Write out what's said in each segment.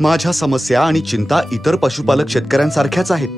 माझ्या समस्या आणि चिंता इतर पशुपालक शेतकऱ्यांसारख्याच आहेत.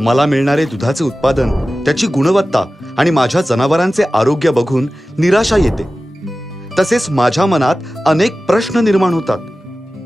मला मिळणारे दुधाचे उत्पादन त्याची गुणवत्ता आणि माझ्या जनावरांचे आरोग्य बघून निराशा येते. तसेच माझ्या मनात अनेक प्रश्न निर्माण होतात.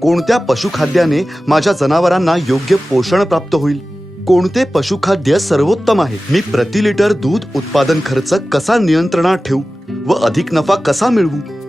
कोणत्या पशुखाद्याने माझ्या जनावरांना योग्य पोषण प्राप्त होईल? कोणते पशुखाद्य सर्वोत्तम आहे? मी प्रति लिटर दूध उत्पादन खर्च कसा नियंत्रणात ठेवू व अधिक नफा कसा मिळवू?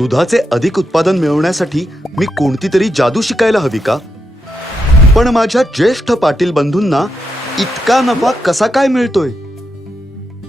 दुधाचे अधिक उत्पादन मिळवण्यासाठी मी कोणती तरी जादू शिकायला हवी का? पण माझ्या ज्येष्ठ पाटील बंधूंना इतका नफा कसा काय मिळतोय?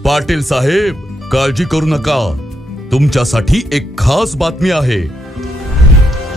पाटील साहेब काळजी करू नका. तुमच्यासाठी एक खास बातमी आहे.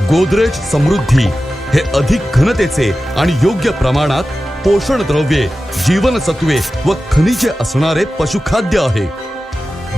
गोदरेज समृद्धी हे अधिक घनतेचे आणि योग्य प्रमाणात पोषण द्रव्ये जीवनसत्वे व खनिजे असणारे पशुखाद्य आहे.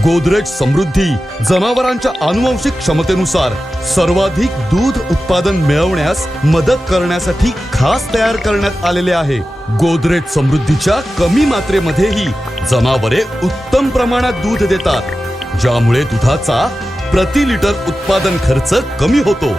गोदरेज समृद्धी जनावरांच्या आनुवंशिक क्षमतेनुसार सर्वाधिक दूध उत्पादन मिळवण्यास मदत करण्यासाठी खास तयार करण्यात आलेले आहे. गोदरेज समृद्धीच्या कमी मात्रेमध्येही जनावरे उत्तम प्रमाणात दूध देतात ज्यामुळे दुधाचा प्रति लिटर उत्पादन खर्च कमी होतो.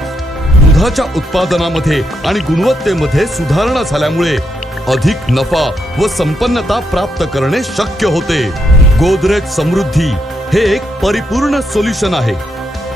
दुधाच्या उत्पादनामध्ये आणि गुणवत्तेमध्ये सुधारणा झाल्यामुळे अधिक नफा व संपन्नता प्राप्त करणे शक्य होते. गोदरेज समृद्धी हे एक परिपूर्ण सोल्युशन आहे.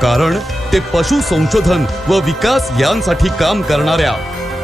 कारण ते पशु संशोधन व विकास यांसाठी काम करणाऱ्या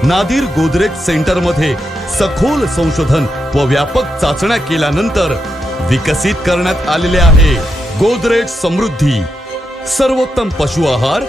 नादिर गोदरेज सेंटरमध्ये सखोल संशोधन व व्यापक चाचण्या केल्यानंतर विकसित करण्यात आलेले आहे गोदरेज समृद्धी. सर्वोत्तम पशु आहार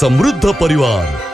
समृद्ध परिवार.